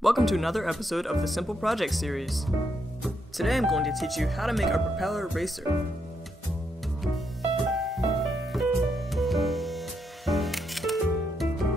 Welcome to another episode of the Simple Project series. Today I'm going to teach you how to make a propeller racer.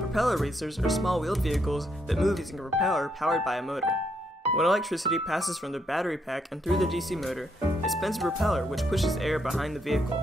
Propeller racers are small wheeled vehicles that move using a propeller powered by a motor. When electricity passes from the battery pack and through the DC motor, it spins a propeller which pushes air behind the vehicle.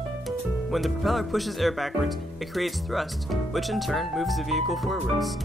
When the propeller pushes air backwards, it creates thrust, which in turn moves the vehicle forwards.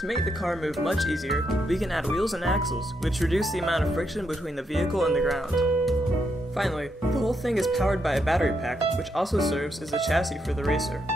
To make the car move much easier, we can add wheels and axles, which reduce the amount of friction between the vehicle and the ground. Finally, the whole thing is powered by a battery pack, which also serves as a chassis for the racer.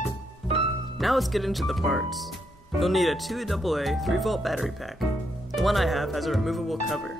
Now let's get into the parts. You'll need a 2AA 3V battery pack. The one I have has a removable cover.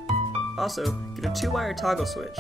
Also, get a 2-wire toggle switch.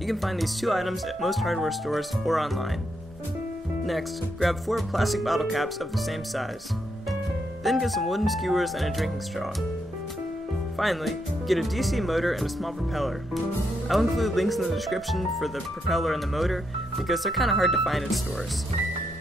You can find these two items at most hardware stores or online. Next, grab four plastic bottle caps of the same size. Then get some wooden skewers and a drinking straw. Finally, get a DC motor and a small propeller. I'll include links in the description for the propeller and the motor because they're kind of hard to find in stores.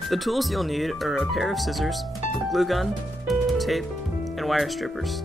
The tools you'll need are a pair of scissors, a glue gun, tape, and wire strippers.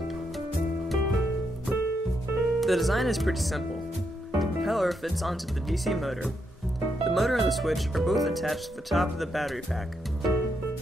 The design is pretty simple. The propeller fits onto the DC motor. The motor and the switch are both attached to the top of the battery pack.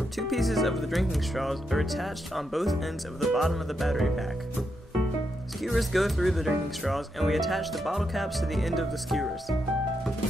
Two pieces of the drinking straws are attached on both ends of the bottom of the battery pack. Skewers go through the drinking straws and we attach the bottle caps to the end of the skewers.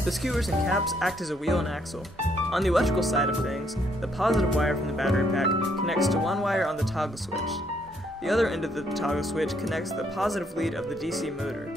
The skewers and caps act as a wheel and axle. On the electrical side of things, the positive wire from the battery pack connects to one wire on the toggle switch. The other end of the toggle switch connects the positive lead of the DC motor.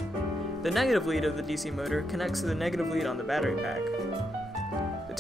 The negative lead of the DC motor connects to the negative lead on the battery pack.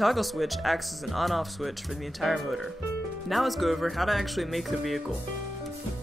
The toggle switch acts as an on-off switch for the entire motor. Now let's go over how to actually make the vehicle.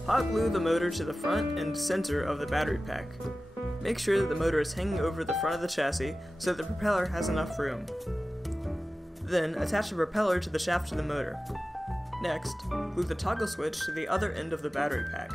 Hot glue the motor to the front and center of the battery pack. Make sure that the motor is hanging over the front of the chassis so that the propeller has enough room. Then attach the propeller to the shaft of the motor. Next, glue the toggle switch to the other end of the battery pack.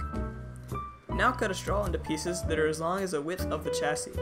Now cut a straw into pieces that are as long as the width of the chassis.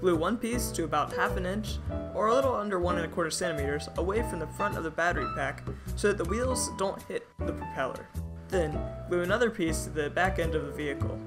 Glue one piece to about half an inch, or a little under one and a quarter centimeters, away from the front of the battery pack so that the wheels don't hit the propeller. Then, glue another piece to the back end of the vehicle.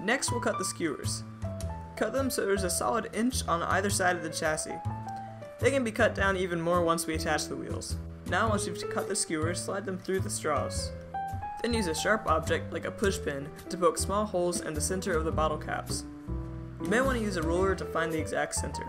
Next, we'll cut the skewers. Cut them so there's a solid inch on either side of the chassis. They can be cut down even more once we attach the wheels. Now once you've cut the skewers, slide them through the straws. Then use a sharp object like a push pin to poke small holes in the center of the bottle caps. You may want to use a ruler to find the exact center.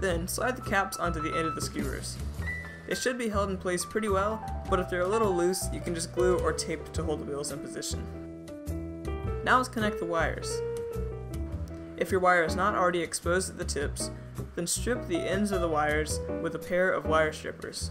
Then slide the caps onto the end of the skewers. They should be held in place pretty well, but if they're a little loose, you can just glue or tape to hold the wheels in position. Now let's connect the wires. If your wire is not already exposed at the tips, then strip the ends of the wires with a pair of wire strippers.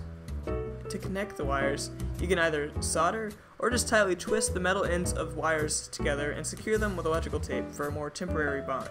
To connect the wires, you can either solder or just tightly twist the metal ends of wires together and secure them with electrical tape for a more temporary bond.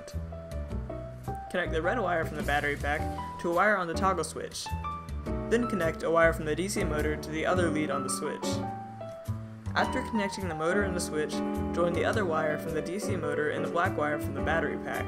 Connect the red wire from the battery pack to a wire on the toggle switch. Then connect a wire from the DC motor to the other lead on the switch. After connecting the motor and the switch, join the other wire from the DC motor and the black wire from the battery pack.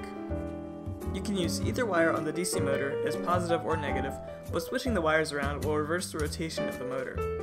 You can use either wire on the DC motor as positive or negative, but switching the wires around will reverse the rotation of the motor.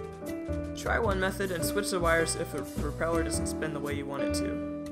Try one method and switch the wires if the propeller doesn't spin the way you want it to.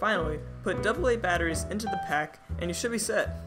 Finally, put AA batteries into the pack and you should be set.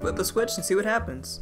Flip the switch and see what happens.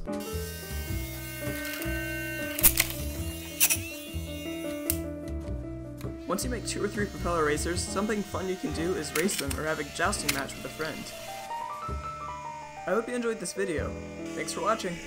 Once you make two or three propeller racers, something fun you can do is race them or have a jousting match with a friend. I hope you enjoyed this video. Thanks for watching.